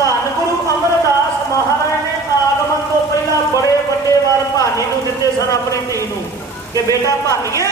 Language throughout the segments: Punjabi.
ਧੰਨ ਗੁਰੂ ਅਮਰਦਾਸ ਮਹਾਰਾਜ ਨੇ ਆਗਮਨ ਤੋਂ ਪਹਿਲਾਂ ਬੜੇ ਵੱਡੇ ਵਾਰ ਭਾਨੀ ਨੂੰ ਦਿੱਤੇ ਸਨ ਆਪਣੀ ਧੀ ਨੂੰ ਕਿ ਬੇਟਾ ਭਾਨੀਏ,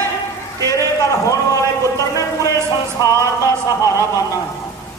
ਤੇਰੇ ਘਰ ਹੋਣ ਵਾਲੇ ਪੁੱਤਰ ਨੇ ਪੂਰੇ ਸੰਸਾਰ ਦਾ ਸਹਾਰਾ ਬਣਨਾ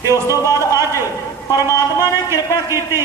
ਤੇ ਉਸ ਤੋਂ ਬਾਅਦ ਅੱਜ ਪਰਮਾਤਮਾ ਨੇ ਕਿਰਪਾ ਕੀਤੀ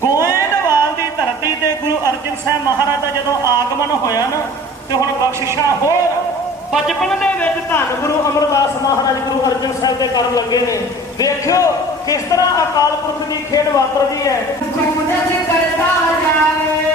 ਗੋਇੰਦਵਾਲ ਦੀ ਧਰਤੀ ਤੇ ਗੁਰੂ ਅਰਜਨ ਸਾਹਿਬ ਮਹਾਰਾਜ ਦਾ ਜਦੋਂ ਆਗਮਨ ਹੋਇਆ ਨਾ, ਤੇ ਹੁਣ ਬਖਸ਼ਿਸ਼ਾਂ ਹੋਰ ਬਚਪਨ ਦੇ ਵਿੱਚ ਧੰਨ ਗੁਰੂ ਅਮਰਦਾਸ ਮਹਾਰਾਜ ਗੁਰੂ ਅਰਜਨ ਸਾਹਿਬ ਦੇ ਕਰਨ ਲੱਗੇ ਨੇ। ਦੇਖਿਓ ਕਿਸ ਤਰ੍ਹਾਂ ਅਕਾਲ ਪੁਰਖ ਦੀ ਖੇਡ ਵਾਪਰਦੀ ਹੈ। ਕੁਮਦਸ ਕਰਤਾ ਜਾਵੇ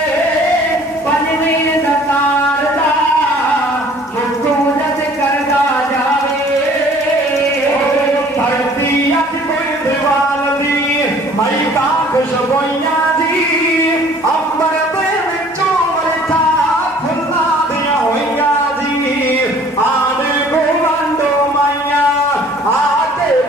ਪੰਜਵੇਂ ਦਤਾਰ ਦਾ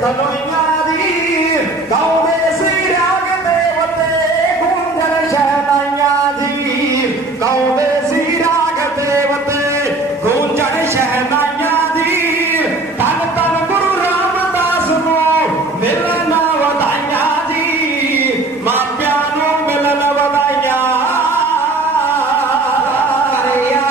Caloña.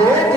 ਹੈ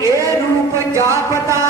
ਇਹ ਰੂਪ ਜਾਪਤਾ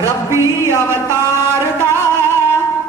ਰੱਬੀ ਅਵਤਾਰ ਦਾ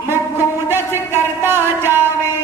ਮੁਖੋਂ ਦਸ ਕਰਦਾ ਜਾਵੇ,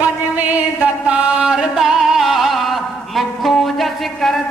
ਪੰਜਵੇਂ ਦਤਾਰ ਦਾ ਮੁਖੋਂ ਦਸ ਕਰਦਾ